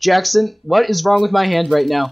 Jackson, what is wrong with my hand right now?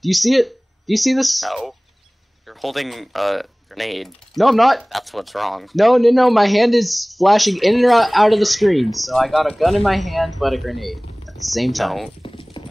Do you see it? Do you see this? No. You're holding a grenade. No, I'm not. That's what's wrong. No, no, no. My hand is flashing in and out out of the screen. So I got a gun in my hand, but a grenade at the same time. No.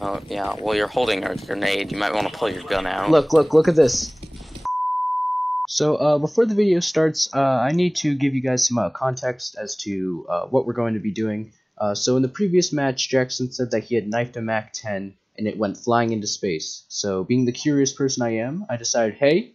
Oh, yeah. Well, you're holding a grenade. You might want to pull your gun out. Look, look, look at this. So, uh, before the video starts, uh, I need to give you guys some uh, context as to uh, what we're going to be doing. Uh, so, in the previous match, Jackson said that he had knifed a MAC-10 and it went flying into space. So, being the curious person I am, I decided, hey,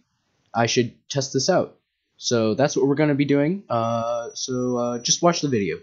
I should test this out. So, that's what we're going to be doing. Uh, so, uh, just watch the video.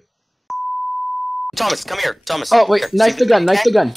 Thomas, come here. Thomas. Oh, wait, Here, knife see the gun, big knife the gun.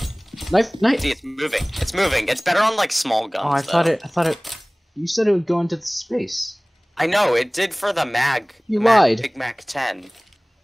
Knife, knife. See, it's moving. It's moving. It's better on, like, small guns, Oh, I though. thought it, I thought it, you said it would go into the space. I know, it did for the mag. You Mac- lied. Big Mac 10.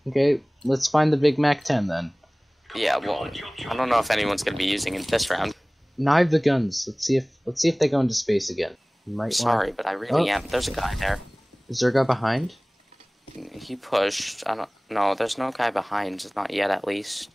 Okay, let's find the Big Mac 10 then. Yeah, well, I don't know if anyone's gonna be using it this round. Knife the guns. Let's see if let's see if they go into space again. You might Sorry, but I really Oh. am. There's a guy there. Is there a guy behind? He pushed. I don't. No, there's no guy behind. Not yet, at least.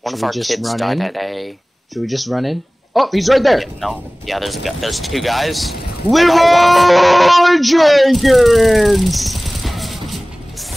One Should of our kids died in? at A. Should we just run in? Oh, he's right there. Yeah, no. Yeah, there's a guy. There's two guys. Leroy oh, Jenkins.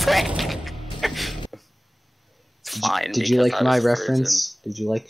Frick. It's fine. Did you like my was reference? Did you like?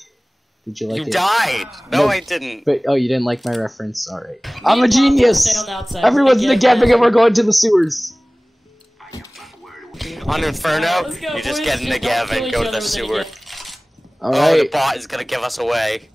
Did you like You it? died. No, No. I didn't. But, oh, you didn't like my reference. All right. Me I'm a genius. stay on the outside. Everyone's together and we're going to the sewers. On Inferno, Let's go, you just boys. get in the Don't Gav kill and each go to the sewer. any All Oh, the bot is gonna give us away.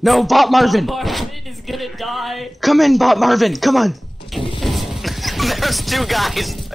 No, Bot Marvin. Marvin is gonna die. Come in, Bot Marvin. Come on. There's two guys.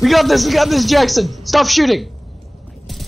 We got this. We got this, Jackson. Stop shooting.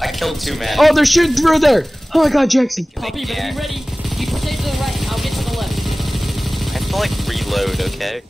I killed two men. Oh, they're shooting through there. Oh my God, Jackson. Poppy, Yeah. be ready. You rotate to the right. I'll get to the left. I have to like reload, okay?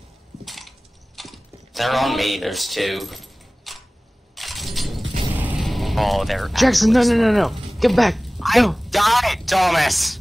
They're on me, there's two. Oh, they're Jackson, no, no, no, no. Get back. I No. died, Thomas!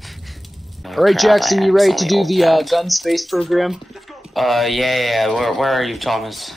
All right, Jackson, you ready to do the uh, gun space program? Uh, yeah, yeah, yeah. Where, where are you, Thomas?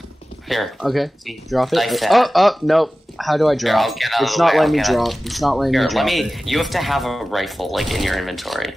Here. Okay, See, drop it. Like. Oh, oh, no. How do I Here, drop? get It's not way, letting me I'll out. drop. It's not letting Here, me let me. it. You have to have a rifle, like, in your inventory.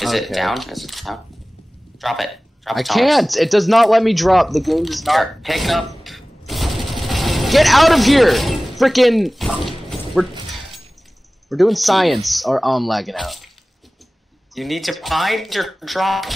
Is Okay. it down? Is it down? Drop it. Drop I can't. It does not let me drop. The game does not. Here, pick up. Get out of here! Freaking. We're we're doing science. Or oh, I'm lagging out. You need to find your drop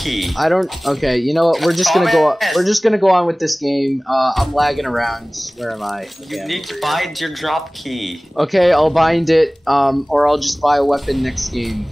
key. I don't. Okay, you know what? We're just gonna go. We're just gonna go on with this game. Uh, I'm lagging around. Where am I? Okay, You need to here. find your drop key. Okay, I'll bind it. Um, or I'll just buy a weapon next game.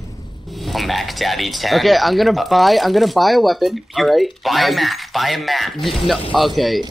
Oh, Mac Daddy 10. Okay, I'm gonna Uh, buy. I'm gonna buy a weapon. You All right. Buy a Now, Mac. Buy a Mac. y- No. Okay.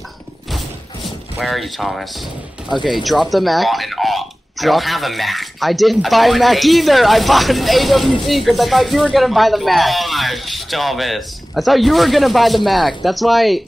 Where are you, Thomas? Okay. Drop the Mac. On and off. I don't have a Mac. I didn't I buy a Mac either. I bought an AWP because I thought you were gonna buy the Mac. Oh, Gosh, Thomas. I thought you were gonna buy the Mac. That's why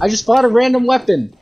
I just bought a random weapon.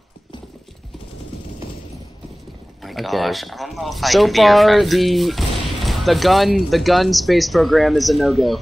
my Okay. gosh, I don't know if I so can be your far, the the gun the gun space program is a no go.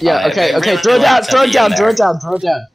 Yeah. Uh, okay. Okay. really Throw it down. to Throw it down. Throw it down. Throw it down.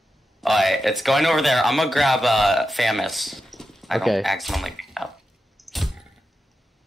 Alright, it's going over there. I'm gonna grab uh, FAMAS. I Okay. don't accidentally pick up.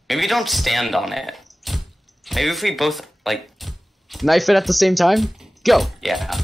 Maybe don't stand on it. Maybe if we both, like, Knife it at the same time. Go. yeah.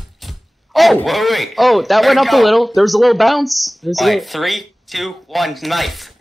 Oh. wait, wait. Oh, that Where'd went up a little. There was a little bounce. There's a little... three, two, one, knife.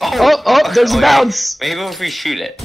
Oh, oh, oh there's a oh, okay. bounce. Maybe if we shoot it.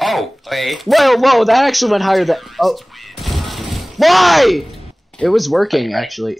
Oh, wait. Whoa, whoa, that actually went higher than. Oh. Why? It was working actually.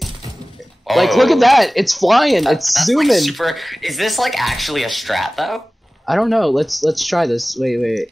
Like, look Oh. at that. It's flying. It's that's, zooming. Like super. Is this like actually a strat though? I don't know. Let's let's try this. Wait, wait.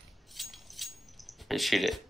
Let's shoot it.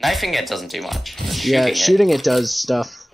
Knifing it doesn't do much. but yeah, it- shooting it does stuff.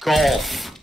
Golf.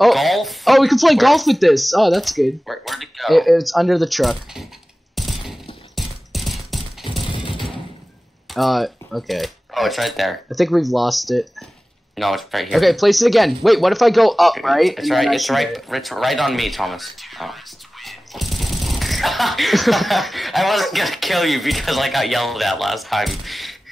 Oh, Golf. oh, we can play Where- golf with this. Oh, that's good. Where, where'd it go? It, it's under the truck. Uh, okay. oh, it's right there. I think we've lost it. No, it's right here. Okay, place it again. Wait, what if I go up, right? It's right. It's right. it? It's right on me, Thomas. Oh. I wasn't gonna kill you because I got yelled at last time.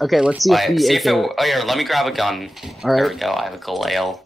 Okay, let's see if Alright, the see if it. Oh, here, let me grab a gun. All There we go. I have a Galil.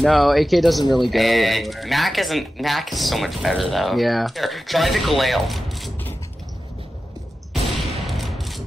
No, AK doesn't really go Eh. Mac isn't. Mac is so much better though. Yeah. Here, try the Galil.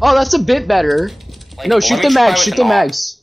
Oh, that's a bit better. Like, No, shoot the mags. Shoot the mags.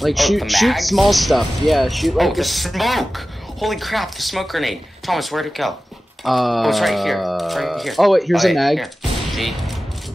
Like Oh, shoot, shoot small stuff. Yeah, shoot Oh, like. the smoke! Holy crap, the smoke grenade. Thomas, where'd it go? uh, Oh, it's right here. It's right here. Oh wait, here's a Okay, mag. here. See?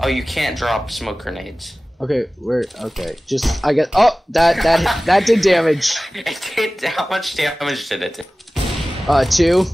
Oh, you can't drop smoke grenades. Okay, where? Okay, just I get. Oh, that that that did damage. It did. How much damage did it do? Uh, two.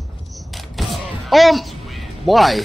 Um, why?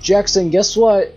Jackson, guess what?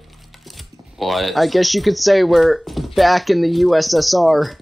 What? I guess you could say we're back in the USSR.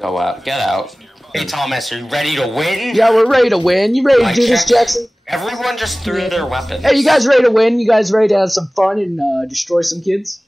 Go out. Get out. Hey, Thomas, are you ready to win? Yeah, we're ready to win. You ready to I do this. Jackson? Everyone just threw their weapons. Hey, you guys ready to win? You guys ready to have some fun and uh, destroy some kids?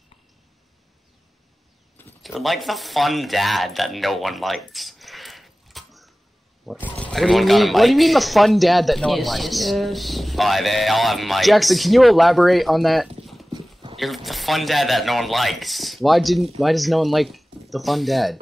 You're like the fun dad that no one likes. What, what do you Everyone got a mean? What do you mean the fun dad that no one likes? yes. Oh, they all have mics. Jackson, can you elaborate on that? You're the fun dad that no one likes. Why didn't? Why does no one like the fun dad?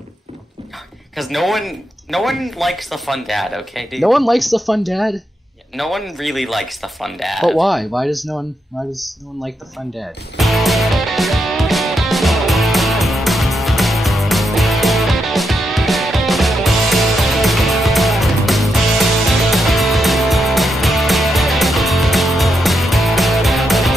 Because no one, no one likes the fun dad. Okay, dude. No one likes the fun dad. No one really likes the fun dad. But why? Why does no one? Why does no one like the fun dad?